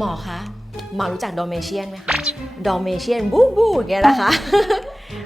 หมอคะหมอรู้จักดอเมเชียนไหมคะดอเมเชียนบูบูอย่างเงี้ยนะคะ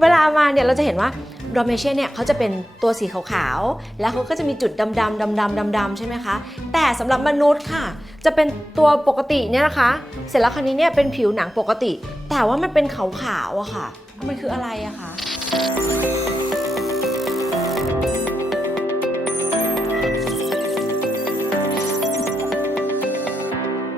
เวลามาเนี่ยเราจะเห็นว่าดอเมเชียนเนี่ยเขาจะเป็นตัวสีขาวๆ แล้วเขาก็จะมีจุดดำๆดำๆดำๆใช่ไหมคะ แต่สำหรับมนุษย์ค่ะ จะเป็นตัวปกติเนี่ยนะคะ เสร็จแล้วคราวนี้เนี่ยเป็นผิวหนังปกติ แต่ว่ามันเป็นขาวๆอะค่ะ มันคืออะไรอะคะ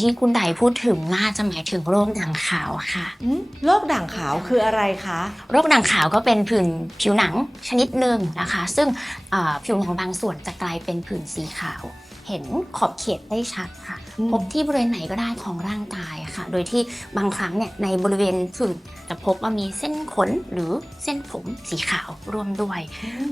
ที่คุณไดพูดถึงน่าจะหมายถึงโรคด่างขาวค่ะ อืมโรคด่างขาวคืออะไรคะ โรคด่างขาวก็เป็นผื่นผิวหนังชนิดหนึ่งนะคะ ซึ่งเอ่อผิวหนังบางส่วนจะกลายเป็นผื่นสีขาว เห็นขอบเขตได้ชัดค่ะ อืม พบที่บริเวณไหนก็ได้ของร่างกายค่ะ โดยที่บางครั้งเนี่ยในบริเวณผื่นจะพบว่ามีเส้นขนหรือเส้นผมสีขาวร่วมด้วย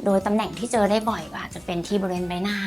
โดยตำแหน่งที่เจอได้บ่อยก็อาจจะเป็นที่บริเวณใบหน้า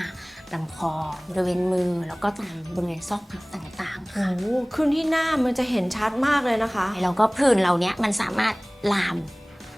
ลำคอบริเวณมือแล้วก็ตามบริเวณซอกหูต่างๆโอ้ค่ะโหขึ้นที่หน้ามันจะเห็นชัดมากเลยนะคะ แล้วก็ผื่นเหล่านี้มันสามารถลาม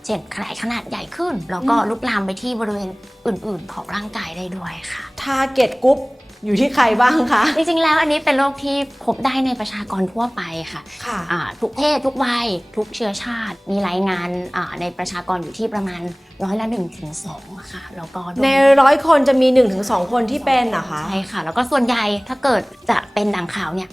เช่นขนาดขนาดใหญ่ขึ้น แล้วก็อืมลุกลามไปที่บริเวณอื่นๆ ของร่างกายได้ด้วยค่ะ ทาร์เก็ตกรุ๊ป อยู่ที่ใครบ้างคะ จริงๆ แล้วอันนี้เป็นโรคที่พบได้ในประชากรทั่วไปค่ะค่ะ อ่าทุกเพศทุกวัย ทุกเชื้อชาติ มีรายงานอ่าในประชากรอยู่ที่ประมาณร้อยละ1นถึงสองค่ะแล้วก็โดยในร้อยคนจะมี 1-2 คนที่เป็นนะคะ ใช่ค่ะ แล้วก็ส่วนใหญ่ถ้าเกิดจะเป็นด่างขาวเนี่ย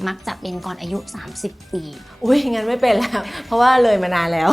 มักจะเป็นก่อนอายุ 30 ปี อุ้ยงั้นไม่เป็นแล้ว เพราะว่าเลยมานานแล้ว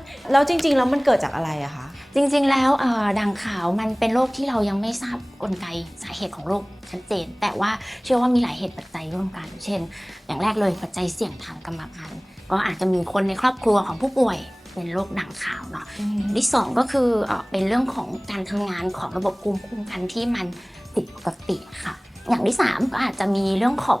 แล้วจริงๆ แล้วมันเกิดจากอะไรอะคะ จริงๆ แล้วเอ่อด่างขาวมันเป็นโรคที่เรายังไม่ทราบกลไกสาเหตุของโรคชัดเจน แต่ว่าเชื่อว่ามีหลายเหตุปัจจัยร่วมกัน เช่น อย่างแรกเลยปัจจัยเสี่ยงทางกรรมพันธุ์ก็อาจจะมีคนในครอบครัวของผู้ป่วยเป็นโรคด่างขาวเนาะอันที่สองก็คือเอ่อเป็นเรื่องของการทำงานของระบบภูมิคุ้มกันที่มันผิดปกติค่ะ อย่างที่ 3 ก็อาจจะมีเรื่องของ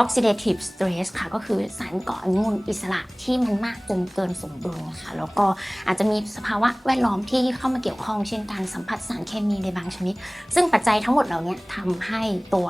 oxidative stress ค่ะ ก็คือสารก่ออนุมูลอิสระที่มันมากจนเกินสมดุลค่ะ แล้วก็อาจจะมีสภาวะแวดล้อมที่เข้ามาเกี่ยวข้องเช่นการสัมผัสสารเคมีในบางชนิด ซึ่งปัจจัยทั้งหมดเหล่านี้ทำให้ตัว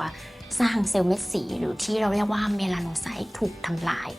สร้างเซลล์เม็ดสีหรือที่เราเรียกว่าเมลาโนไซต์ถูกทำลาย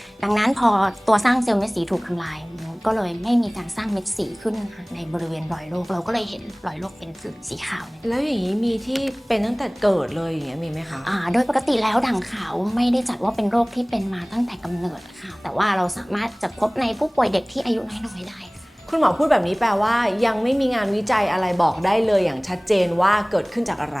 ดังนั้นพอตัวสร้างเซลล์เม็ดสีถูกทำลายมันก็เลยไม่มีการสร้างเม็ดสีขึ้นในบริเวณรอยโรคเราก็เลยเห็นรอยโรคเป็นผื่นสีขาวเนี่ยแล้วอย่างนี้มีที่เป็นตั้งแต่เกิดเลยอย่างเงี้ยมีไหมคะอ่าโดยปกติแล้วด่างขาวไม่ได้จัดว่าเป็นโรคที่เป็นมาตั้งแต่กำเนิดค่ะ แต่ว่าเราสามารถจะพบในผู้ป่วยเด็กที่อายุน้อยๆได้ค่ะคุณหมอพูดแบบนี้แปลว่ายังไม่มีงานวิจัยอะไรบอกได้เลยอย่างชัดเจนว่าเกิดขึ้นจากอะไร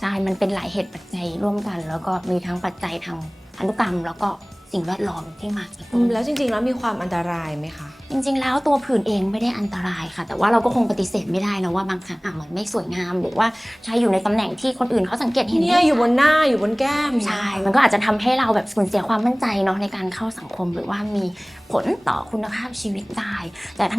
ใช่ มันเป็นหลายเหตุปัจจัยร่วมกัน แล้วก็มีทั้งปัจจัยทางพันธุกรรม แล้วก็ สิ่งแวดล้อมที่มาจากตรงนี้แล้วจริงๆ แล้วมีความอันตรายไหมคะ จริง ๆ แล้วตัวผื่นเองไม่ได้อันตรายค่ะ แต่ว่าเราก็คงปฏิเสธไม่ได้นะว่าบางครั้งอะมันไม่สวยงาม หรือว่าใช้อยู่ในตำแหน่งที่คนอื่นเขาสังเกตเห็นเนี่ยอยู่บนหน้าอยู่บนแก้มใช่ มันก็อาจจะทำให้เราแบบสูญเสียความมั่นใจเนาะในการเข้าสังคมหรือว่ามีผลต่อคุณภาพชีวิตได้ แต่ทั้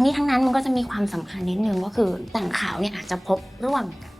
งนี้ทั้งนั้นมันก็จะมีความสำคัญนิดนึงก็คือต่างขาวเนี่ยอาจจะพบร่วมกับ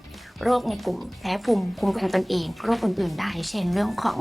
โรคในกลุ่มแพ้ภูมิคุ้มกันตนเอง โรคอื่นๆได้ เช่นเรื่องของ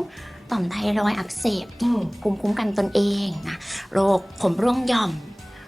ต่อมไทรอยด์อักเสบอืมภูมิคุ้มกันตนเองนะโรคผมร่วงหย่อม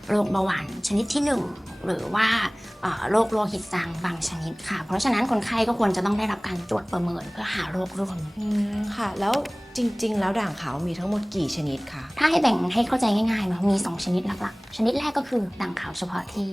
โรคเบาหวานชนิดที่หนึ่งหรือว่าเอ่อโรคโลหิตจางบางชนิดค่ะ เพราะฉะนั้นคนไข้ก็ควรจะต้องได้รับการตรวจประเมินเพื่อหาโรคร่วมอืมค่ะ แล้วจริง ๆ แล้วด่างขาวมีทั้งหมดกี่ชนิดคะถ้าให้แบ่งให้เข้าใจง่ายๆเนาะมี 2 ชนิดหลักๆ ชนิดแรกก็คือด่างขาวเฉพาะที่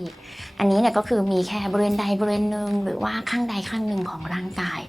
อันนี้เนี่ยก็คือมีแค่บริเวณใดบริเวณหนึ่งหรือว่าข้างใดข้างหนึ่งของร่างกาย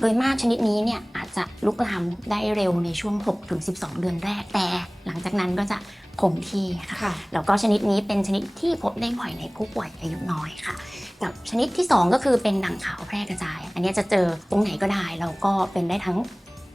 โดยมากชนิดนี้เนี่ยอาจจะลุกลามได้เร็วในช่วง 6-12 เดือนแรก แต่หลังจากนั้นก็จะคงที่ค่ะค่ะแล้วก็ชนิดนี้เป็นชนิดที่พบได้บ่อยในผู้ป่วยอายุน้อยค่ะ กับชนิดที่ 2 ก็คือเป็นด่างขาวแพร่กระจาย อันนี้จะเจอตรงไหนก็ได้แล้วก็เป็นได้ทั้ง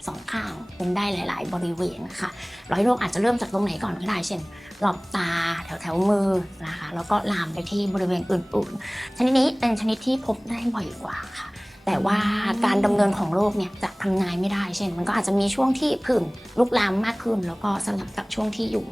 สองข้างเป็นได้หลาย ๆ บริเวณค่ะร้อยโรคอาจจะเริ่มจากตรงไหนก่อนก็ได้ เช่นรอบตาแถวแถวๆมือนะคะแล้วก็ลามไปที่บริเวณอื่น ๆ ชนิดนี้เป็นชนิดที่พบได้บ่อยกว่าค่ะ แต่ว่าการดำเนินของโรคเนี่ยจะทำนายไม่ได้ เช่น มันก็อาจจะมีช่วงที่ผื่นลุกลามมากขึ้น แล้วก็สลับกับช่วงที่อยู่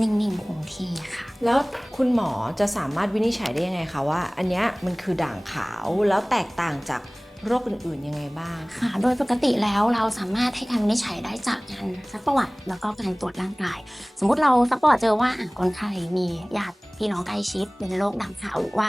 นิ่งๆคงที่ค่ะ แล้วคุณหมอจะสามารถวินิจฉัยได้ยังไงคะว่า อันเนี้ยมันคือด่างขาวแล้วแตกต่างจากโรคอื่นๆยังไงบ้างค่ะ โดยปกติแล้วเราสามารถให้การวินิจฉัยได้จากการซักประวัติ แล้วก็การตรวจร่างกาย สมมุติเราซักประวัติเจอว่าอะคนไข้มีญาติพี่น้องใกล้ชิดเป็นโรคด่างขาวหรือว่า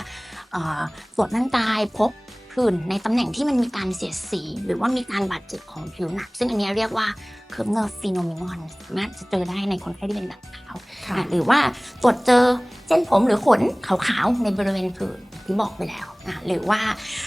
เอ่อตรวจร่างกายพบ ผื่นในตำแหน่งที่มันมีการเสียดสี หรือว่ามีการบาดเจ็บของผิวหนักซึ่งอันเนี้ยเรียกว่า k e r n e r phenomenon สามารถจะเจอได้ในคนไข้ที่เป็นดังขาวค่ะอะหรือว่าตรวจเจอเส้นผมหรือขนขาวๆในบริเวณผื่นที่บอกไปแล้วอะหรือว่า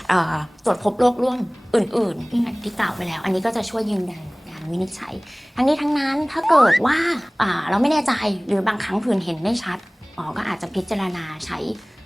เอ่อตรวจพบโรคร่วมอื่นๆที่กล่าวไปแล้ว อันนี้ก็จะช่วยยืนยันการวินิจฉัย ทั้งนี้ทั้งนั้นถ้าเกิดว่าอ่าเราไม่แน่ใจหรือบางครั้งผื่นเห็นไม่ชัดหมอก็อาจจะพิจารณาใช้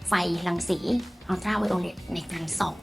ไฟรังสีอัลตราไวโอเลตในการส่อง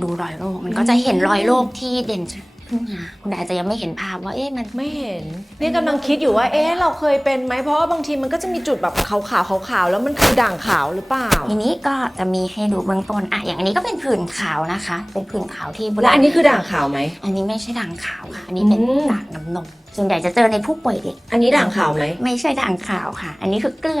ดูรอยโรคมันก็จะเห็นรอยโรคที่เด่นชัดขึ้นมาคุณอาจจะยังไม่เห็นภาพว่าเอ๊ะมัน ไม่เห็นเนี่ยกำลังคิดอยู่ว่า เอ๊ะเราเคยเป็นไหมเพราะว่าบางทีมันก็จะมีจุดแบบขาวๆขาวๆแล้วมันคือด่างขาวหรือเปล่าทีนี้ก็จะมีให้ดูเบื้องต้นอะอย่างอันนี้ก็เป็นผื่นขาวนะคะ เป็นผื่นขาวที่บริเวณและอันนี้คือด่างขาวไหมอันนี้ไม่ใช่ด่างขาวค่ะ อันนี้เป็นอืมด่างน้ำนมส่วนใหญ่จะเจอในผู้ป่วยเด็กอันนี้ด่างขาวไหมไม่ใช่ด่างขาวค่ะ อันนี้คือเกลื่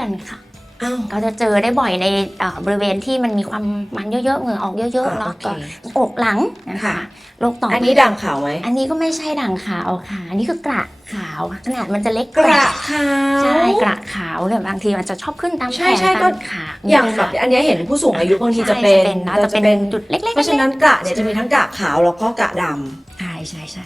อนค่ะ อ้าว ก็จะเจอได้บ่อยในเอ่อบริเวณที่มันมีความมันเยอะๆเหงื่อออกเยอะๆอ่าเนาะโอเคก็อกหลังนะคะค่ะ โรคต่อออันนี้ด่างขาวไหมอันนี้ก็ไม่ใช่ด่างขาวค่ะ อันนี้คือกระขาวขนาดมันจะเล็กกระขาว ใช่กระขาวเนี่ยบางทีมันจะชอบขึ้นตามใช่แขนใช่ก็ ตามขาอย่างแบบอันเนี้ยเห็นผู้สูงอายุบางทีจะเป็นใช่นะจะเป็นจุดเล็กๆเพราะฉะนั้นกระเนี่ยจะมีทั้งกระขาวแล้วก็กระดำ ใช่ใช่ใช่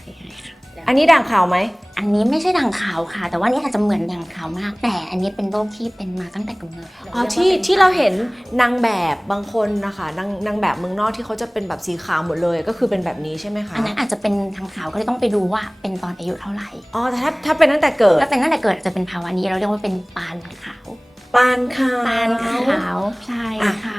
ใช่ค่ะ อันนี้ด่างขาวไหม อันนี้ไม่ใช่ด่างขาวค่ะ แต่ว่านี่อาจจะเหมือนด่างขาวมาก แต่อันนี้เป็นโรคที่เป็นมาตั้งแต่กำเนิดอ๋อที่ที่เราเห็นนางแบบบางคนนะคะนางนางแบบเมืองนอกที่เขาจะเป็นแบบสีขาวหมดเลย ก็คือเป็นแบบนี้ใช่ไหมคะอันนั้นอาจจะเป็นทางขาวก็เลยต้องไปดูว่าเป็นตอนอายุเท่าไหร่อ๋อแต่ถ้าถ้าเป็นตั้งแต่เกิดถ้าเป็นตั้งแต่เกิดจะเป็นภาวะนี้เราเรียกว่าเป็นปานขาวปานขาวปานขาวใช่อะค่ะ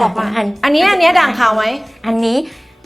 ต่อมาอันอันนี้อันเนี้ยด่างขาวไหมอันนี้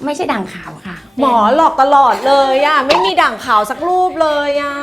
ไม่ใช่ด่างขาวค่ะ หมอหลอกตลอดเลยอะไม่มีด่างขาวสักรูปเลยอะ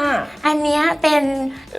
อันเนี้ยเป็น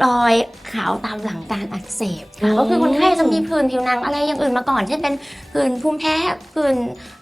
รอยขาวตามหลังการอักเสบค่ะอืมก็คือคนไข้จะมีผื่นผิวหนังอะไรอย่างอื่นมาก่อน เช่นเป็นผื่นภูมิแพ้ผื่น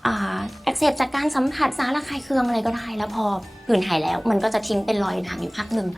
อ่าอักเสบจากการสัมผัสสารระคายเคืองอะไรก็ได้ แล้วพอผื่นหายแล้ว มันก็จะทิ้งเป็นรอยด่างอยู่พักหนึ่ง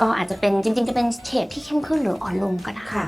ก็อาจจะเป็นจริงๆจะเป็นเฉดที่เข้มขึ้นหรืออ่อนลงก็ได้ ค่ะค่ะ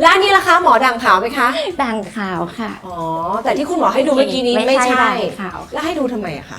และอันนี้ล่ะคะหมอด่างขาวไหมคะ ด่างขาวค่ะ อ๋อ แต่ที่คุณหมอให้ดูเมื่อกี้นี้ไม่ใช่ ด่างขาวแล้วให้ดูทำไมอะคะ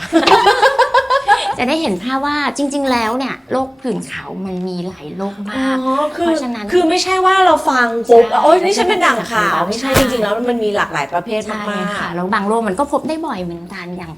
จะได้เห็นภาพว่าจริง ๆ แล้วเนี่ยโรคผื่นขาวมันมีหลายโรคอ๋มากอคือเพราะฉะนั้นคือไม่ใช่ว่าเราฟังปุ๊บใช่โอ๊ยนี่ฉันเป็นด่างขาว ไม่ใช่ใช่ จริงๆแล้วมันมีหลากหลายประเภทใช่มากค่ะแล้วบางโรคมันก็พบได้บ่อยเหมือนกันอย่าง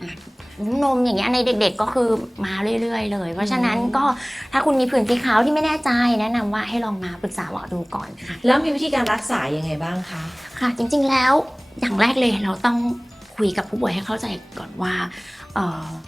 น้ำนมอย่างเงี้ยในเด็ก ๆ ก็คือมาเรื่อยๆ เลย เพราะฉะนั้นก็ถ้าคุณมีผื่นสีขาวที่ไม่แน่ใจแนะนำว่าให้ลองมาปรึกษาหมอดูก่อนค่ะๆแล้วมีวิธีการรักษายังไงบ้างคะ ค่ะ จริงๆแล้วอย่างแรกเลยเราต้องคุยกับผู้ป่วยให้เข้าใจก่อนว่าเอ่อ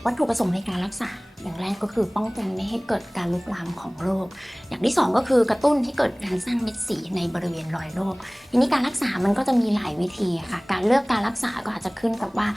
วัตถุประสงค์ในการรักษา อย่างแรกก็คือป้องกันไม่ให้เกิดการลุกลามของโรค อย่างที่สองก็คือกระตุ้นให้เกิดการสร้างเม็ดสีในบริเวณรอยโรค ทีนี้การรักษามันก็จะมีหลายวิธีค่ะ การเลือกการรักษาก็อาจจะขึ้นกับว่า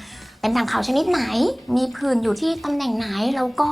เป็นด่างขาวชนิดไหน มีผื่นอยู่ที่ตำแหน่งไหน แล้วก็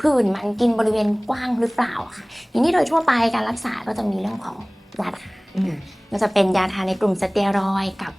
ผื่นมันกินบริเวณกว้างหรือเปล่าค่ะ ทีนี้โดยทั่วไปการรักษาก็จะมีเรื่องของยาทาอืมก็จะเป็นยาทาในกลุ่มสเตียรอยด์กับ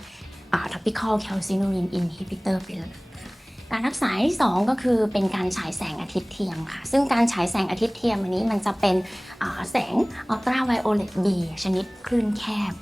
อ่า topical calcineurin inhibitor เป็นหลักค่ะ การรักษาที่ 2 ก็คือเป็นการฉายแสงอาทิตย์เทียมค่ะ ซึ่งการฉายแสงอาทิตย์เทียมอันนี้มันจะเป็นแสงอัลตราไวโอเลต B ชนิดคลื่นแคบ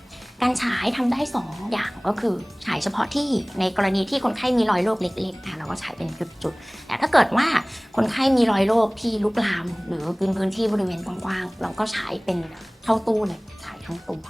การฉายทำได้ 2 อย่างก็คือฉายเฉพาะที่ในกรณีที่คนไข้มีรอยโรคเล็กๆค่ะเราก็ฉายเป็นจุดๆ แต่ถ้าเกิดว่าคนไข้มีรอยโรคที่ลุกลาม หรือกินพื้นที่บริเวณกว้างๆเราก็ฉายเป็นเข้าตู้เลยฉายทั้งตัว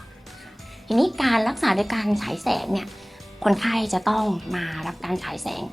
ทีนี้การรักษาโดยการฉายแสงเนี่ย คนไข้จะต้องมารับการฉายแสง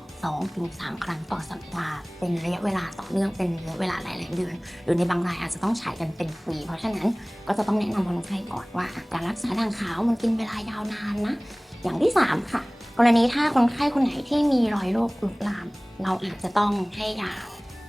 2-3 ครั้งต่อสัปดาห์เป็นระยะเวลาต่อเนื่องเป็นระยะเวลาหลายๆเดือน หรือในบางรายอาจจะต้องฉายกันเป็นปี เพราะฉะนั้นก็จะต้องแนะนำคนไข้ก่อนว่า การรักษาด่างขาวมันกินเวลายาวนานนะ อย่างที่ 3 ค่ะ กรณีถ้าคนไข้คนไหนที่มีรอยโรคลุกลาม เราอาจจะต้องให้ยา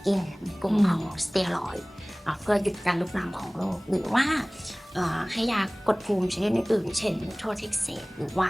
กินกลุ่มของสเตียรอย์เพื่อหยุดการลุกลามของโรคหรือว่าให้ยากดภูมิชนิดอื่น เช่นโททิกเซตหรือว่า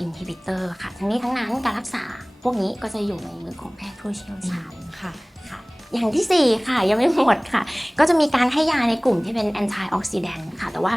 อินฮิบิเตอร์ค่ะ ทั้งนี้ทั้งนั้นการรักษาพวกนี้ก็จะอยู่ในมือของแพทย์ผู้เชี่ยวชาญค่ะค่ะอย่างที่ 4 ค่ะ ยังไม่หมดค่ะ ก็จะมีการให้ยาในกลุ่มที่เป็นแอนตี้ออกซิแดนต์ค่ะ แต่ว่า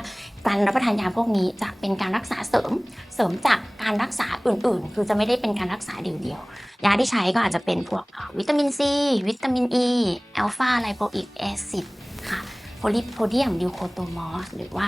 การรับประทานยาพวกนี้จะเป็นการรักษาเสริม เสริมจากการรักษาอื่นๆ คือจะไม่ได้เป็นการรักษาเดียวๆยาที่ใช้ก็อาจจะเป็นพวกอ่าวิตามินซีวิตามินอ e, ีอัลฟาไลโปอิกแอซิดค่ะโพลิโพเดียมดิวโคโตมอสหรือว่า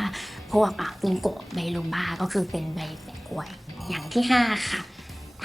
พวกวิงโกไบลูมบาก็คือเป็นใบแปะกล้วย อย่างที่ 5 ค่ะ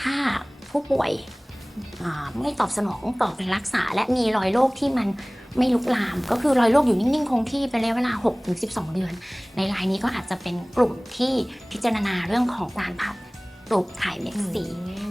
ถ้าผู้ป่วยอ่าไม่ตอบสนองต่อการรักษา และมีรอยโรคที่มันไม่ลุกลาม ก็คือรอยโรคอยู่นิ่งๆ คงที่เป็นระยะเวลา 6-12 เดือน ในรายนี้ก็อาจจะเป็นกลุ่มที่พิจารณาเรื่องของการผ่าปลูกถ่ายเม็ดสี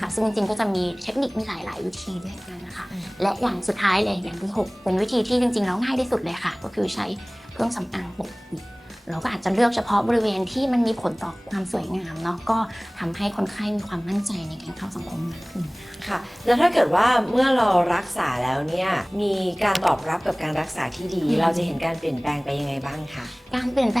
ค่ะ ซึ่งจริงๆ ก็จะมีเทคนิคมีหลาย ๆ วิธีด้วยกันนะคะอืมและอย่างสุดท้ายเลยอย่างที่ 6 เป็นวิธีที่จริงๆ แล้วง่ายที่สุดเลยค่ะ ก็คือใช้เครื่องสำอางปกปิด เราก็อาจจะเลือกเฉพาะบริเวณที่มันมีผลต่อความสวยงามเนาะก็ทำให้คนไข้มีความมั่นใจในการเข้าสังคมมากขึ้นค่ะ แล้วถ้าเกิดว่าเมื่อเรารักษาแล้วเนี่ยมีการตอบรับกับการรักษาที่ดีอืมเราจะเห็นการเปลี่ยนแปลงไปยังไงบ้างคะการเปลี่ยนแปล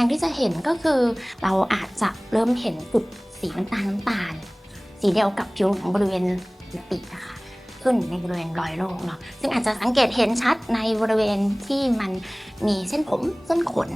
งที่จะเห็นก็คือ เราอาจจะเริ่มเห็นจุดสีน้ำตาลน้ำตาล สีเดียวกับผิวของบริเวณลิปิดนะคะขึ้นในบริเวณรอยโรคเนาะซึ่งอาจจะสังเกตเห็นชัดในบริเวณที่มันมีเส้นผมเส้นขน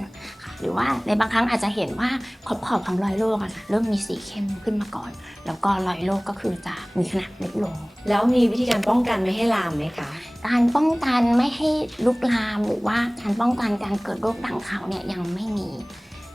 ค่ะ หรือว่าในบางครั้งอาจจะเห็นว่าขอบขอบๆของรอยโรคอะค่ะเริ่มมีสีเข้มขึ้นมาก่อน แล้วก็รอยโรคก็คือจะมีขนาดเล็กลง แล้วมีวิธีการป้องกันไม่ให้ลามไหมคะ การป้องกันไม่ให้ลุกลามหรือว่าการป้องกันการเกิดโรคดังขาวเนี่ยยังไม่มี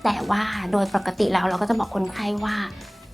แต่ว่าโดยปกติแล้วเราก็จะบอกคนไข้ว่า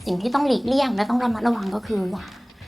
สิ่งที่ต้องหลีกเลี่ยงและต้องระมัดระวังก็คืออย่า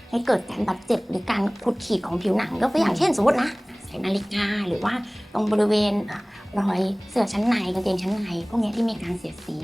ให้เกิดการบาดเจ็บหรือการขุดขีดของผิวหนังยกตัวอย่างเช่นสมมตินะใส่นาฬิกาหรือว่าตรงบริเวณอะรอยเสื้อชั้นในกางเกงชั้นในพวกนี้ที่มีการเสียดสี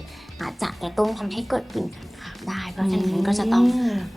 อาจจะกระตุ้นทำให้เกิดกลิ่นคัน ได้ เพราะฉะนั้นก็จะต้อง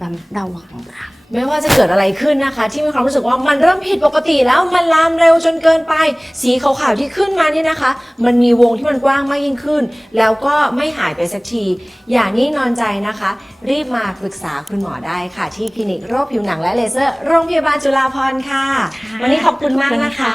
ระมัดระวังค่ะ ไม่ว่าจะเกิดอะไรขึ้นนะคะ ที่มีความรู้สึกว่ามันเริ่มผิดปกติแล้วมันลามเร็วจนเกินไป สีขาวๆที่ขึ้นมาเนี่ยนะคะ มันมีวงที่มันกว้างมากยิ่งขึ้น แล้วก็ไม่หายไปสักที อย่านิ่งนอนใจนะคะ รีบมาปรึกษาคุณหมอได้ค่ะ ที่คลินิกโรคผิวหนังและเลเซอร์โรงพยาบาลจุฬาภรณ์ค่ะค่ะวันนี้ขอบคุณมากขอบคุณนะคะค่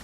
ะ